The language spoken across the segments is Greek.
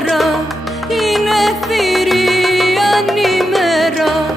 μέρα είναι θηρίαν ημέρα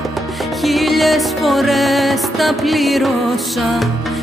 Χίλιες φορές τα πλήρωσα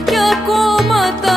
και ακόμα τα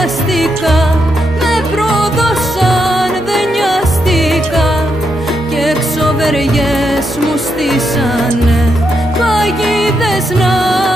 Με πρόδωσαν δεν νοιάστηκα Και εξωβεριές μου στήσανε Παγίδες να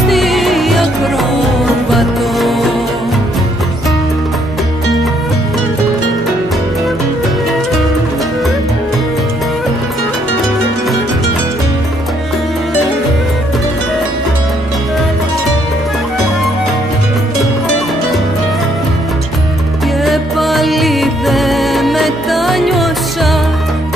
στη ακρό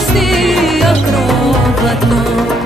прости, а кровь одно.